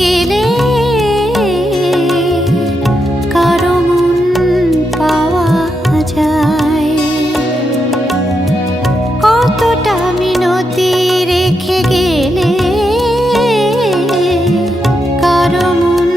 গেলে কারও মন পাওয়া যায়। কতটা মিনতি রেখে গেলে কারও মন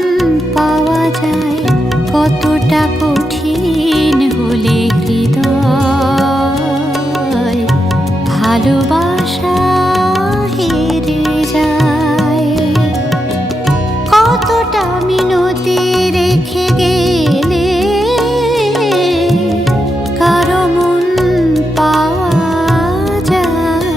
পাওয়া যায়। কতটা কঠিন হলে হৃদয়, ভালোবাসা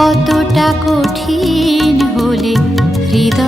কতটা কঠিন হলে হৃদয়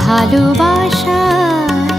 ভালোবাসা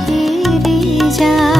হেরে যায়।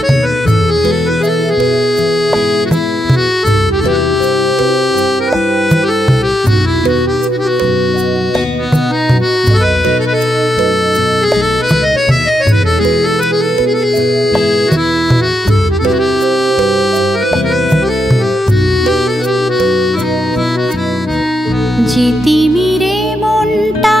যে তিমিরে মনটা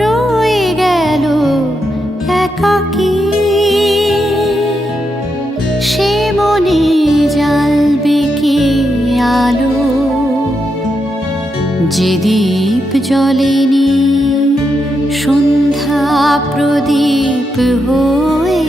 রয়ে গেল একাকী। সে মনে জ্বালবে কি আলো? যে দ্বীপ জ্বলেনি সন্ধ্যা প্রদীপ হয়ে,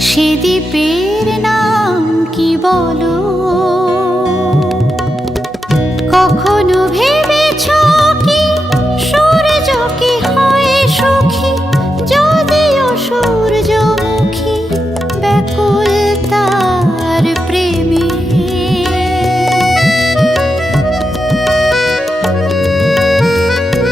সে দ্বীপের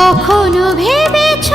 কখনো ভেবেছ